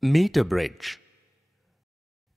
Meter bridge.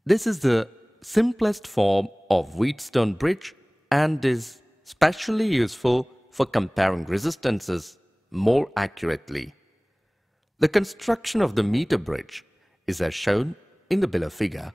This is the simplest form of Wheatstone bridge and is specially useful for comparing resistances more accurately. The construction of the meter bridge is as shown in the below figure.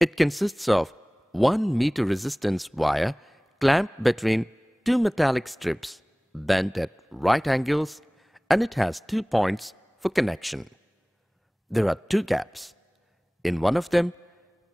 It consists of 1 meter resistance wire clamped between two metallic strips bent at right angles and it has two points for connection. There are two gaps. In one of them,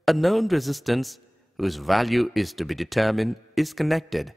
a known resistance whose value is to be determined is connected.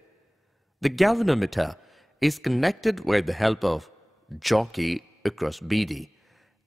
The galvanometer is connected with the help of jockey across BD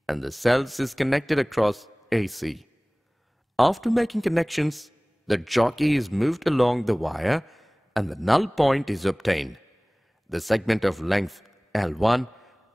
and the cells is connected across AC. After making connections, the jockey is moved along the wire and the null point is obtained. The segment of length L1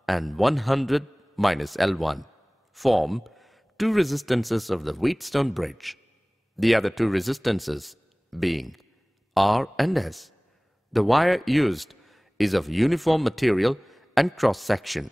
and 100 minus L1 form two resistances of the Wheatstone bridge. The other two resistances being R and S. The wire used is of uniform material and cross section.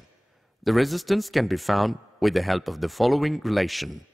The resistance can be found with the help of the following relation.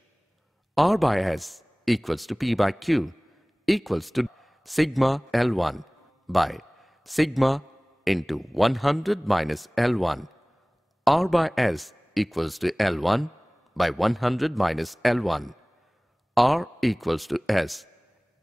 R by S equals to P by Q equals to sigma L1 by sigma into 100 minus L1. R by S equals to L1 by 100 minus L1. R equals to S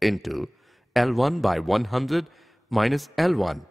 into L1 by 100 minus L1,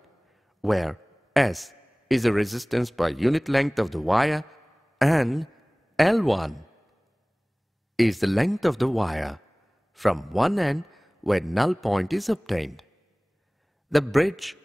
where S is the resistance per unit length of the wire and L1 is the length of the wire from one end where null point is obtained. The bridge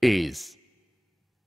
is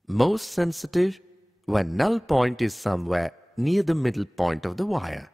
most sensitive when null point is somewhere near the middle point of the wire.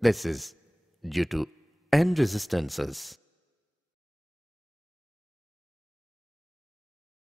This is due to end resistances.